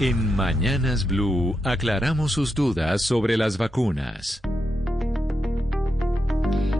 En Mañanas Blue aclaramos sus dudas sobre las vacunas.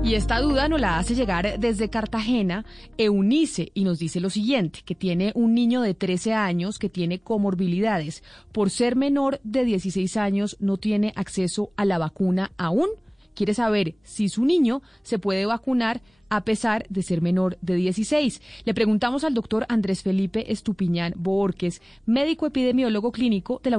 Y esta duda nos la hace llegar desde Cartagena Eunice y nos dice lo siguiente, que tiene un niño de 13 años que tiene comorbilidades. Por ser menor de 16 años no tiene acceso a la vacuna aún. Quiere saber si su niño se puede vacunar a pesar de ser menor de 16. Le preguntamos al doctor Andrés Felipe Estupiñán Borges, médico epidemiólogo clínico de la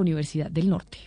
Universidad del Norte.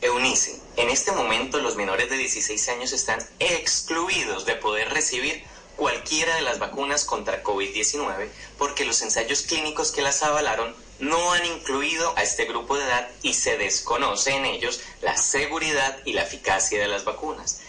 Eunice, en este momento los menores de 16 años están excluidos de poder recibir cualquiera de las vacunas contra COVID-19 porque los ensayos clínicos que las avalaron no han incluido a este grupo de edad y se desconoce en ellos la seguridad y la eficacia de las vacunas.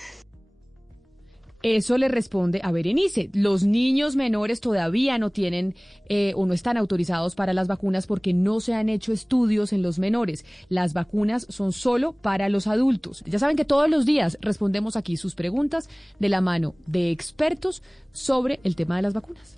Eso le responde a Berenice. Los niños menores todavía no tienen eh, o no están autorizados para las vacunas porque no se han hecho estudios en los menores. Las vacunas son solo para los adultos. Ya saben que todos los días respondemos aquí sus preguntas de la mano de expertos sobre el tema de las vacunas.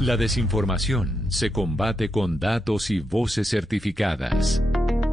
La desinformación se combate con datos y voces certificadas.